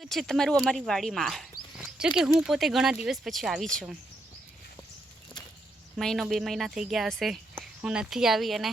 છે તમારું અમારી વાડીમાં. જો કે હું પોતે ઘણા દિવસ પછી આવી છું. મહિનો બે મહિના થઈ ગયા હશે. હું નથી આવી અને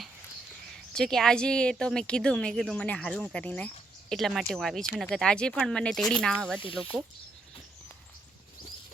જો કે આજે તો મેં કીધું મેં કીધું મને હાલું કરીને. એટલા માટે હું આવી છું. નકર આજે પણ મને તેડી ના આવતી લોકો.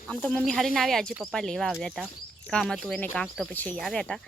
આમ તો મમ્મી હારીને આવ્યા. આજે પપ્પા લેવા આવ્યા હતા. કામ હતું એને કાંક તો પછી આવ્યા હતા.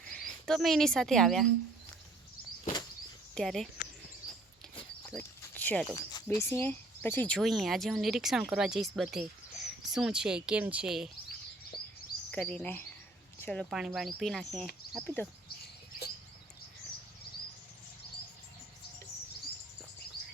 તો મેં એની સાથે આવ્યા. ત્યારે તો ચાલો. બેસીએ, પછી જોઈએ. આજે હું નિરીક્ષણ કરવા જઈશ બધે. શું છે, કેમ છે? કરીને. ચલો પાણી બાણી પી નાખીએ. આપી દો.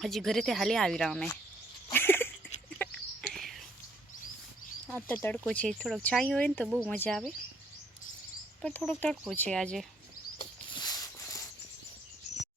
હજી ઘરેથી હાલે આવી રહ્યા અમે. આ તો તડકો છે. થોડોક છાંયો હોય ને તો બહુ મજા આવે. પણ થોડોક તડકો છે આજે.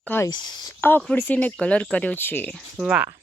ગાઈસ આ ખુરશીને કલર કર્યો છે. વાહ.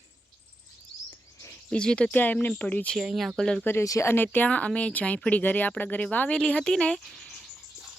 બીજું તો ત્યાં એમને પડ્યું છે, અહીંયા કલર કર્યો છે અને ત્યાં અમે જાયફળી ઘરે આપણા ઘરે વાવેલી હતી ને,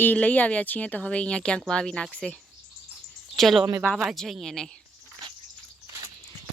એ લઈ આવ્યા છીએ તો હવે અહીંયા ક્યાંક વાવી નાખશે. ચલો, અમે વાવા જઈએ ને.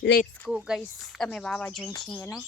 લેટ્સ ગો ગાઈસ અમે વાવા જઈએ છીએ ને.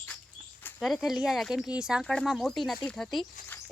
ઘરેથી લઈ આવ્યા, કેમ કે એ સાંકળમાં મોટી નથી થતી.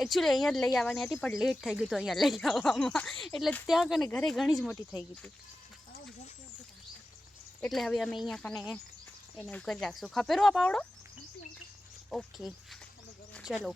એકચ્યુઅલી અહીંયા જ લઈ આવવાની હતી, પણ લેટ થઈ ગયું હતું અહીંયા લઈ આવવામાં. એટલે ત્યાં કને ઘરે ઘણી જ મોટી થઈ ગઈ હતી. એટલે હવે અમે અહીંયા કને એને એવું કરી રાખશું ખપેરો આ પાવડો? ઓકે. ચલો.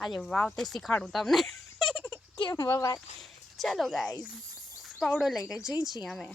આજે વાવતે શીખાડું તમને. કેમ વવાય? ચલો ગાઈઝ પાવડો લઈને જઈ છીએ અમે.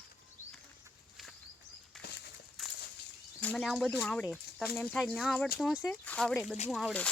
મને આવું બધું આવડે. તમને એમ થાય ના આવડતું હશે? આવડે, બધું આવડે.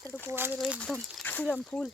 તડકો આવેલો એકદમ ફૂલમ ફૂલ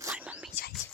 મારી મમ્મી જાય છે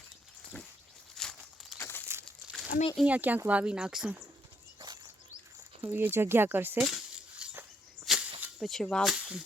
અમે અહીંયા ક્યાંક વાવી નાખશું. એ જગ્યા કરશે. પછી વાવશું.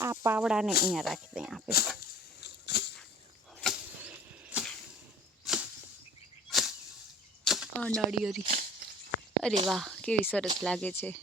આ પાવડાને અહીંયા રાખી દઈએ આપણે. નાળિયેરી અરે વાહ, કેવી સરસ લાગે છે.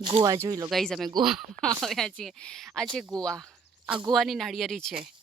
ગોવા જોઈ લો ગાઈઝ અમે ગોવામાં આવ્યા છીએ. આ છે ગોવા. આ ગોવાની નાળિયેરી છે.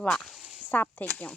વાહ સાફ થઈ ગયું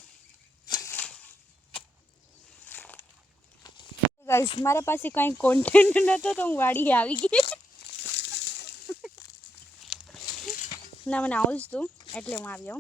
ગાઈઝ મારા પાસે કંઈ કોન્ટેન્ટ નહોતો તો હું વાડીએ આવી ગઈ ના મને આવું જ તું એટલે હું આવ્યો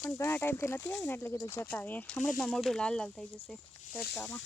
પણ ઘણા ટાઈમથી નથી આવી ને એટલે કીધું જતા આવીએ હમણાં જ મોઢું લાલ લાલ થઈ જશે તડકામાં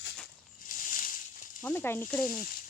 મમ્મી કાંઈ નીકળે નહીં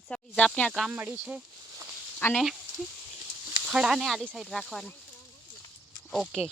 અચ્છા હિસાબને આ કામ મળ્યું છે. અને ફળાને આલી સાઈડ રાખવાના. ઓકે.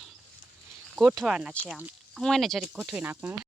ગોઠવાના છે આમ. હું એને જરીક ગોઠવી નાખું.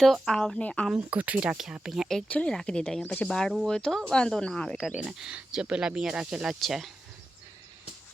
તો આવને આમ ગોઠવી રાખ્યા આપણે અહીંયા. એકચ્યુઅલી રાખી દીધા અહીંયા. પછી બાળવું હોય તો વાંધો ના આવે કરીને. જો પેલા બી રાખેલા જ છે.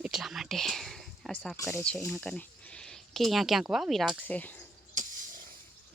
એટલા માટે આ સાફ કરે છે અહીંયા કને. કે અહીંયા ક્યાંક વાવી રાખશે.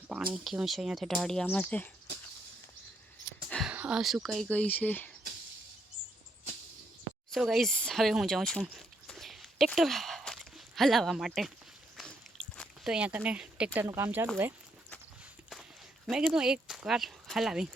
પાણી કેવું છે અહીંયાથી ઢાળિયામાં છે. આ સુકાઈ ગઈ છે. સો ગાઈઝ હવે હું જાઉં છું ટ્રેક્ટર હલાવવા માટે. તો અહીંયા કને ટ્રેક્ટરનું કામ ચાલુ હોય. મેં કીધું એક વાર હલાવી.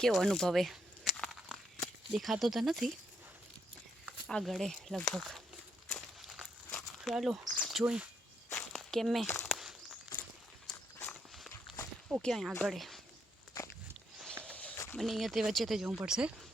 કેવો અનુભવે દેખાતો તો નથી. આગળ લગભગ. ચાલો, જોઈ કેમ મેં ઓકે, અહીંયા આગળ મને અહીંયાથી વચ્ચેથી જવું પડશે.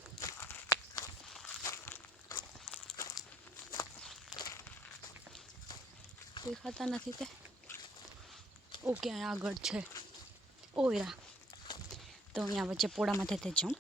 દેખાતા નથી તે. ઓકે અહીંયા આગળ છે. ઓયરા તો અહીંયા વચ્ચે પોળામાંથી તે જાઉં.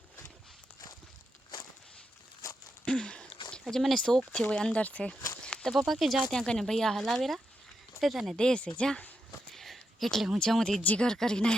હજી મને શોખ થયો હોય અંદરથી તો પપ્પા કે જા ત્યાં કને ભૈયા હલાવેરા તે તને દેશે, જા. એટલે હું જાઉં તે જીગર કરીને.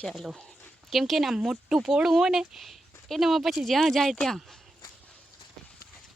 ચાલો. કેમ કે ને આમ મોટું પોળું હોય ને, એનામાં પછી જ્યાં જાય ત્યાં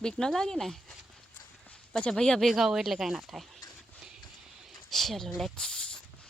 બીક ન લાગે ને? પછી ભૈયા ભેગા હોય એટલે કાંઈ ના થાય. ચલો લેટ્સ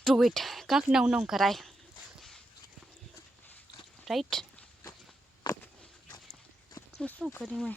ડુ ઇટ કાંક નવું નવું કરાય. રાઈટ હું શું કર્યું મેં?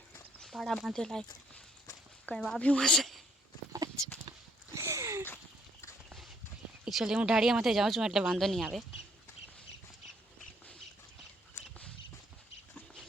પાડા બાંધેલા કંઈ વાવ્યું હશે? એકચ્યુઅલી હું ઢાળિયામાંથી જાઉં છું એટલે વાંધો નહીં આવે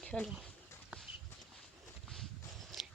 ચલો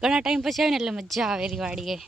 ઘણા ટાઈમ પછી આવીને એટલે મજા આવે દિવાળીએ.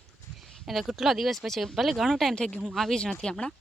એટલે કેટલા દિવસ પછી, ભલે ઘણો ટાઈમ થઈ ગયો, હું આવી જ નથી હમણાં.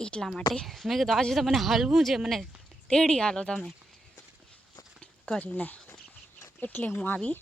એટલા માટે. મેં કીધું, આજે તો મને હલવું છે, મને તેડી હાલો તમે. કરીને એટલે હું આવી.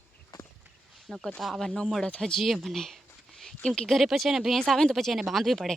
નકર તો આવા ન મળત હજીએ મને. કેમ કે ઘરે પછી એને ભેંસ આવે ને તો પછી એને બાંધવી પડે.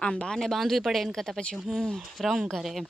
આમ બાને બાંધવી પડે, એને કરતાં પછી હું રહું ઘરે એમ.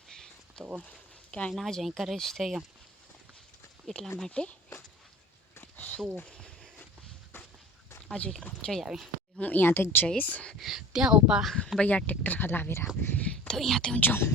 તો ક્યાંય ના જાય, ઘરે જ થઈ એમ. એટલા માટે શું આજે જઈ આવી. હું અહીંયાથી જ જઈશ. ત્યાં ઉપા ભૈયા ટ્રેક્ટર હલાવી રહ્યા. તો અહીંયાથી હું જાઉં.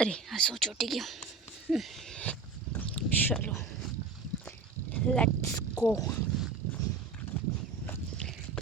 અરે, આ શું ચોટી ગયું? ચલો. લેટ્સ ગો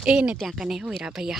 એને ત્યાં કને હોય ભૈયા.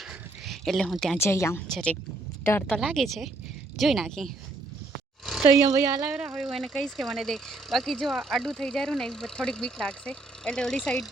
એટલે હું ત્યાં જઈ આવું. જરીક ડર તો લાગે છે. જોઈ નાખી. તો અહીંયા ભૈયા હલાવેરા હવે હું એને કહીશ કે મને દે. બાકી જો આડું થઈ જાય ને થોડીક બીક લાગશે. એટલે ઓલી સાઈડ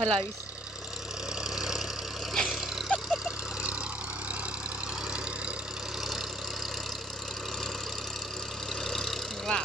હલાવીશ વાહ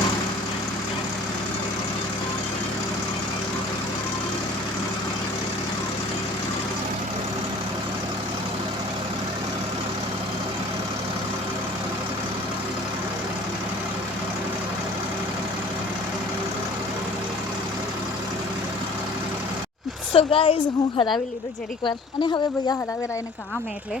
સો ગાઈઝ હું હરાવી લીધું જરીક વાર. અને હવે બધા હરાવેલા એને કામ એટલે.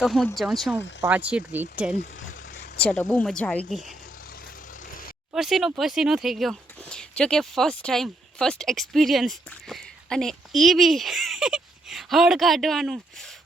તો હું જાઉં છું પાછી રિટર્ન ચલો, બહુ મજા આવી ગઈ. પસીનો પસીનો થઈ ગયો. જો કે ફર્સ્ટ ટાઈમ ફર્સ્ટ એક્સપિરિયન્સ અને એ બી હળ કાઢવાનું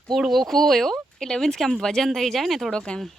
પૂળ ઓખું હોય એટલે મીન્સ કે આમ વજન થઈ જાય ને થોડોક એમ.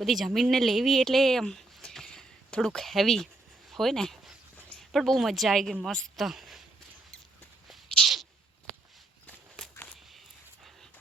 બધી જમીનને લેવી એટલે એમ થોડુંક હેવી હોય ને. પણ બહુ મજા આવી ગઈ, મસ્ત.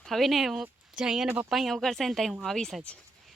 હવે ને હું જઈ અને પપ્પા અહીંયા કરશે ને ત્યાં હું આવીશ જ.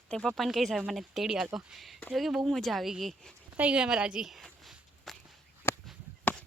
તે પપ્પાને કહીશ, હવે મને તેડી આલો. તો કે બહુ મજા આવી ગઈ. થઈ ગયું એમાં રાજી.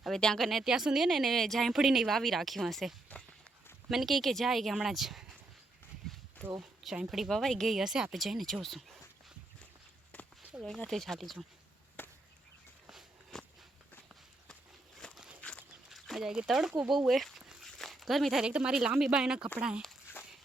હવે ત્યાં કને ત્યાં સુધી ને એને જાયફળીને વાવી રાખ્યું હશે. મને કહે કે જાય કે હમણાં જ. તો જાયફળી વવાઈ ગઈ હશે આપણે જઈને જોશું. ચલો, એનાથી ચાલી જાઉં. મજા આવી ગઈ. તડકો બહુ એ ગરમી થાય એક તો મારી લાંબી બાયના કપડાં હે.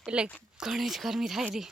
એટલે ઘણી જ ગરમી થાય રહી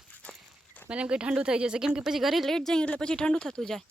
મને એમ કે ઠંડુ થઈ જશે. કેમ કે પછી ઘરે લેટ જાય એટલે પછી ઠંડુ થતું જાય.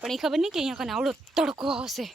પણ એ ખબર નહીં કે અહીંયા કને આવડો તડકો આવશે.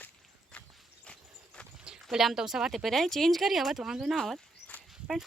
ભલે આમ તો હું સવારે પહેલાં ચેન્જ કરી આવત, વાંધો ના આવત. પણ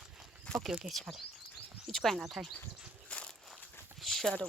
ઓકે ઓકે ચાલો. બીજું કાંઈ ના થાય. ચલો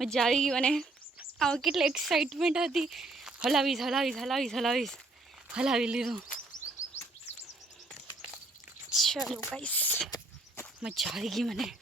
મજા આવી ગઈ મને આમાં કેટલી એક્સાઇટમેન્ટ હતી. હલાવીશ હલાવીશ હલાવીશ હલાવીશ. હલાવી લીધું. ચાલો ગાઈસ. મજા આવી ગઈ મને.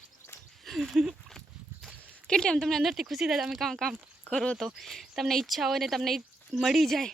કેટલી આમ તમને અંદરથી ખુશી થાય તમે કામ કામ કરો તો. તમને ઈચ્છા હોય ને તમને મળી જાય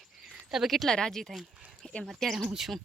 તમે કેટલા રાજી થાય? એમ અત્યારે હું છું.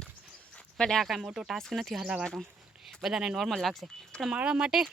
ભલે આ કાંઈ મોટો ટાસ્ક નથી હલાવવાનો. બધાને નોર્મલ લાગશે. પણ મારા માટે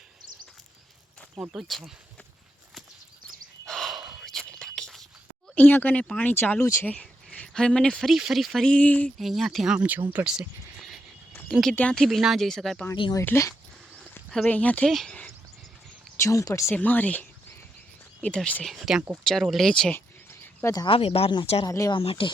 મોટું જ છે. અહીંયા કને પાણી ચાલુ છે. હવે મને ફરી ફરી ફરી અહીંયાથી આમ જવું પડશે. કેમ કે ત્યાંથી બી ના જઈ શકાય પાણી હોય એટલે. હવે અહીંયાથી જવું પડશે, મારે. ઇધર છે ત્યાં કોક ચારો લે છે. બધા આવે બહારના ચારા લેવા માટે.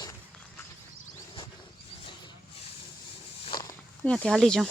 અહીંયાથી હાલી જાઉં.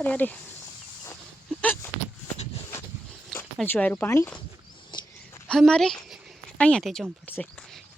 અરે અરે. હજુ આરું પાણી. હવે મારે અહીંયાથી જવું પડશે.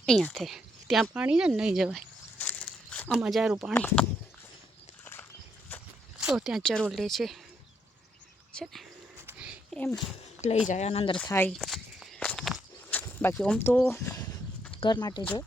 અહીંયાથી. ત્યાં પાણી છે ને નહીં જવાય. આમાં જારું પાણી. તો ત્યાં ચરો લે છે. છે એમ લઈ જાય અને થાય. બાકી આમ તો ઘર માટે જો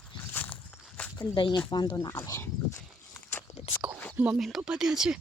પણ દહીં વાંધો ના આવે. લેટ્સ ગો મમ્મી પપ્પા ત્યાં છે.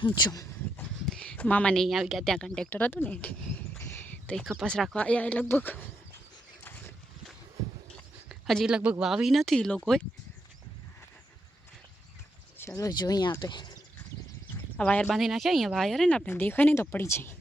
હું છું. મામાને અહીંયા આવી ગયા. ત્યાં કન્ડક્ટર હતું ને તો એ કપાસ રાખવા આવ્યા એ લગભગ. હજી લગભગ વાવી નથી લોકોએ ચાલો જોઈએ આપે. આ વાયર બાંધી નાખ્યા, અહીંયા વાયર હે ને આપણે દેખાય નહીં તો પડી જાય.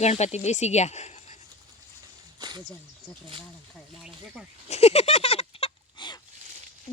ગણપતિ બેસી ગયા.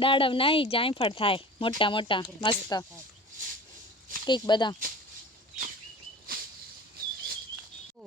દાડવ નહીં જાયફળ થાય, મોટા મોટા, મસ્ત. કંઈક બધા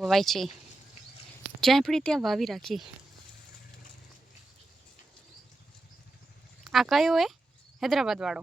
વવાય છે. જાયફળી ત્યાં વાવી રાખી. આ કયો એ? હૈદરાબાદવાળો.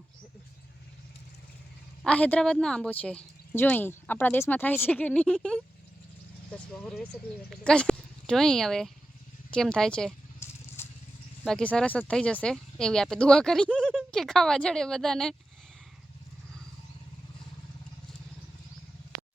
આ હૈદરાબાદનો આંબો છે. જોઈ આપણા દેશમાં થાય છે કે નહીં? જોઈ હવે, કેમ થાય છે? બાકી સરસ જ થઈ જશે, એવી આપણે દુઆ કરી કે ખાવા જડે બધાને.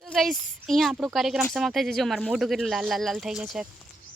તો ગઈસ અહીંયા આપણો કાર્યક્રમ સમાપ્ત થાય છે જો મારું મોઢું કેટલું લાલ લાલ લાલ થઈ ગયું છે.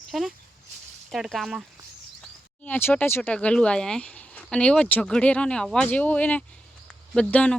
છે ને? તડકામાં. અહીંયા છોટા છોટા ગલું આવ્યા હે. અને એવો ઝઘડેરો ને અવાજ એવો હોય ને બધાનો.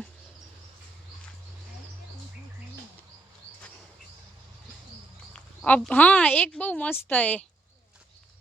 હા, એક બહુ મસ્ત એ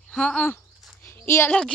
હા એ અલગ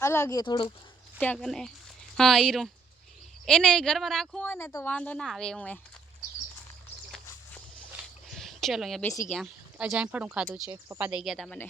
અલગ એ થોડુંક. ત્યાં કને. હા હીરું એને ઘરમાં રાખવું હોય ને તો વાંધો ના આવે હું. એ ચલો, અહીંયા બેસી ગયા. અજાય ફળું ખાધું છે. પપ્પા દઈ ગયા હતા મને.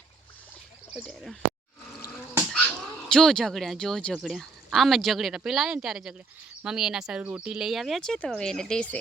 જો ઝઘડ્યા જો ઝઘડ્યા. આમ જ ઝઘડ્યા પેલા આવ્યા ને ત્યારે ઝઘડ્યા. મમ્મી એના સારું રોટી લઈ આવ્યા છે તો હવે એને દેશે.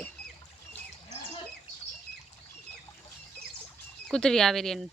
કૂતરી આવી રહી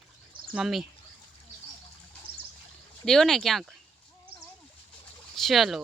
મમ્મી. દેવો ને ક્યાંક? ચલો.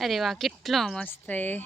અરે વાહ, કેટલો મસ્ત એ.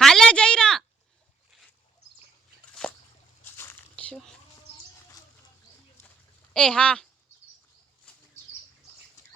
હાલે જઈ રહ્યા એ હા.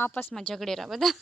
આપસમાં ઝઘડેરા બધા.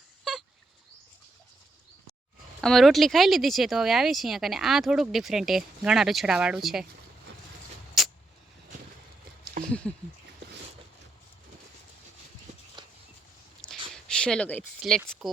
અમે રોટલી ખાઈ લીધી છે, તો હવે આવી છીએ અહીંયા કને. આ થોડુંક ડિફરન્ટ એ, ઘણા રૂછડાવાળું છે. ચલો ગઈસ લેટ્સ ગો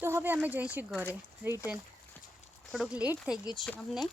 તો હવે અમે જઈએ છીએ ઘરે રિટર્ન થોડુંક લેટ થઈ ગયું છે અમને.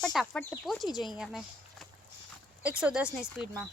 ફટાફટ પહોંચી જઈએ અમે. એકસો દસની સ્પીડમાં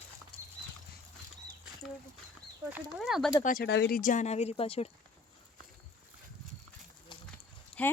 પાછળ આવે ને બધા પાછળ આવી રહી, જાન આવી રહી પાછળ. હે?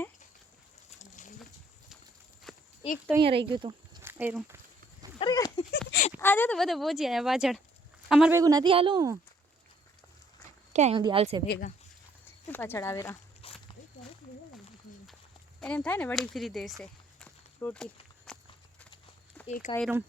એક તો અહીંયા રહી ગયું હતું એરું અરે, આજે તો બધા પહોંચી આવ્યા પાછળ. અમારે ભેગું નથી હાલું ક્યાંય સુધી હાલશે ભેગા? શું પાછળ આવેરા એને એમ થાય ને વળી ફરી દેશે રોટી. એક આયરમ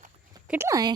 કેટલા હે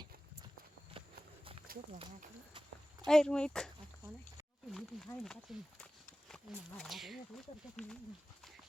આયરું એક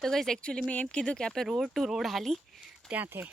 તો ગઈશ એકચ્યુઅલી મેં એમ કીધું કે આપણે રોડ ટુ રોડ હાલી ત્યાંથી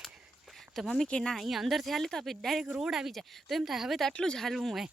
તો મમ્મી કે ના અહીંયા અંદરથી હાલી તો આપણે ડાયરેક્ટ રોડ આવી જાય તો એમ થાય હવે તો આટલું જ હાલવું હોય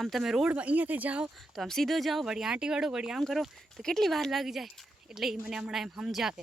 આમ તમે રોડમાં અહીંયાથી જાઓ, તો આમ સીધો જાઓ, વળી આંટી વાળો વળી આમ કરો, તો કેટલી વાર લાગી જાય? એટલે એ મને હમણાં એમ સમજાવે.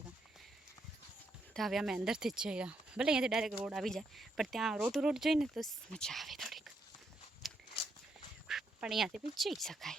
તો હવે અમે અંદરથી જ જઈએ ભલે અહીંયાથી ડાયરેક્ટ રોડ આવી જાય, પણ ત્યાં રોડ ટુ રોડ જોઈને તો મજા આવે થોડીક. પણ અહીંયાથી બી જઈ શકાય.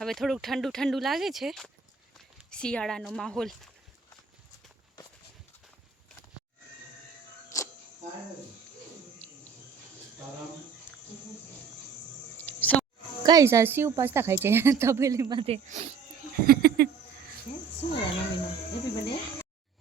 હવે થોડુંક ઠંડુ ઠંડુ લાગે છે. શિયાળાનો માહોલ. કઈ સા શિવ પાસ્તા ખાય છે. બર્થડે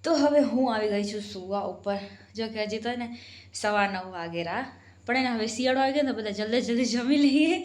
તો. હવે હું આવી ગઈ છું સુવા ઉપર. જો કે હજી તો ને સવા નવ વાગેરા. પણ એને હવે શિયાળો આવી ગયો ને તો બધા જલ્દી જલ્દી જમી લઈએ.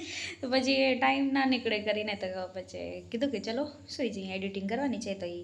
તો પછી એ ટાઈમ ના નીકળે કરીને તો પછી કીધું કે ચલો સુઈ જઈએ એડિટિંગ કરવાની છે તો એ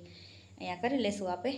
અહીંયા કરી લેશું આપે.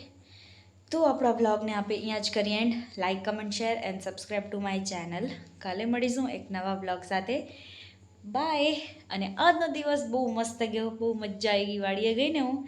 તો આપણા બ્લોગને આપણે અહીંયા જ કરીએ and like comment share and subscribe to my channel કાલે મળીશું એક નવા બ્લોગ સાથે. બાય અને આજનો દિવસ બહુ મસ્ત ગયો, બહુ મજા આવી ગઈ, વાડીએ ગઈ ને હું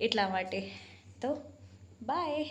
એટલા માટે. તો બાય